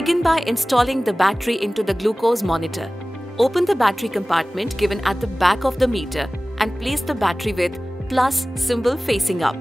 Begin by installing the battery into the glucose monitor. Open the battery compartment given at the back of the meter and place the battery with plus symbol facing up.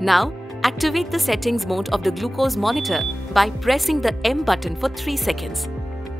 Now, activate the settings mode of the glucose monitor by pressing the M button for 3 seconds.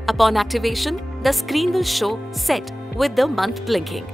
Upon activation, the screen will show set with the month blinking.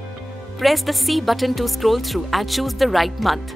Press the C button to scroll through and choose the right month.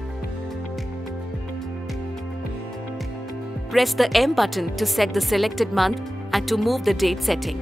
Press the M button to set the selected month and to move the date setting.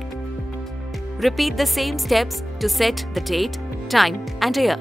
Repeat the same steps to set the date, time and year.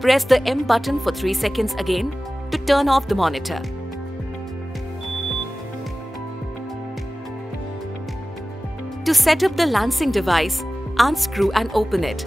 Press the M button for 3 seconds again to turn off the monitor. To set up the lancing device, unscrew and open it.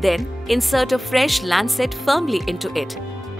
Then insert a fresh lancet firmly into it.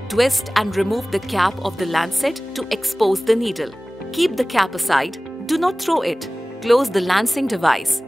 Twist and remove the cap of the lancet to expose the needle. Keep the cap aside. Do not throw it. Close the lancing device.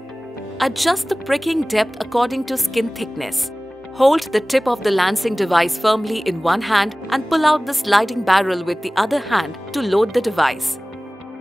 Adjust the pricking depth according to skin thickness. Hold the tip of the lancing device firmly in one hand and pull out the sliding barrel with the other hand to load the device.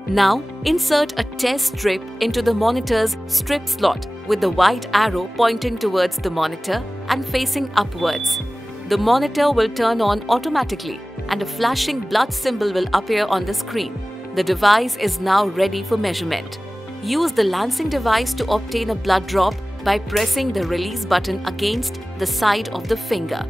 Now, insert a test strip into the monitor's strip slot with the white arrow pointing towards the monitor and facing upwards. The monitor will turn on automatically and a flashing blood symbol will appear on the screen. The device is now ready for measurement. Use the lancing device to obtain a blood drop by pressing the release button against the side of the finger.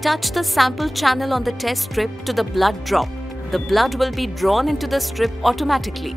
Touch the sample channel on the test strip to the blood drop the blood will be drawn into the strip automatically.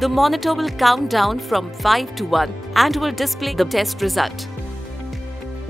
The monitor will count down from 5 to 1 and will display the test result.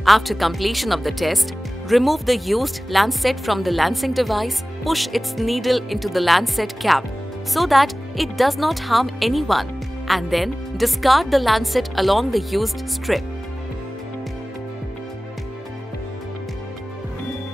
After completion of the test, remove the used lancet from the lancing device, push its needle into the lancet cap so that it does not harm anyone and then discard the lancet along the used strip.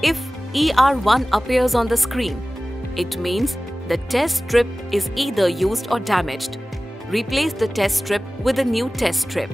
If ER1 appears on the screen, it means the test strip is either used or damaged. Replace the test strip with a new test strip.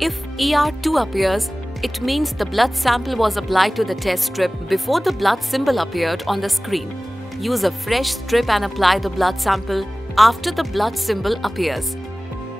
If ER2 appears, it means the blood sample was applied to the test strip before the blood symbol appeared on the screen. Use a fresh strip and apply the blood sample after the blood symbol appears.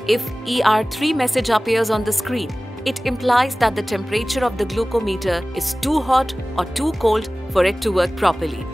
If ER3 message appears on the screen, it implies that the temperature of the glucometer is too hot or too cold for it to work properly.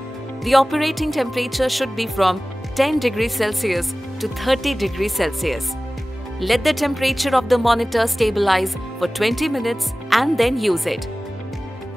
The operating temperature should be from 10 degrees Celsius to 30 degrees Celsius. Let the temperature of the monitor stabilize for 20 minutes and then use it.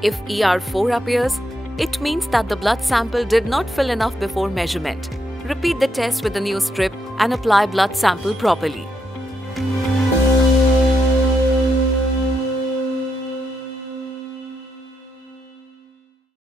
If ER4 appears, it means that the blood sample did not fill enough before measurement. Repeat the test with a new strip and apply blood sample properly.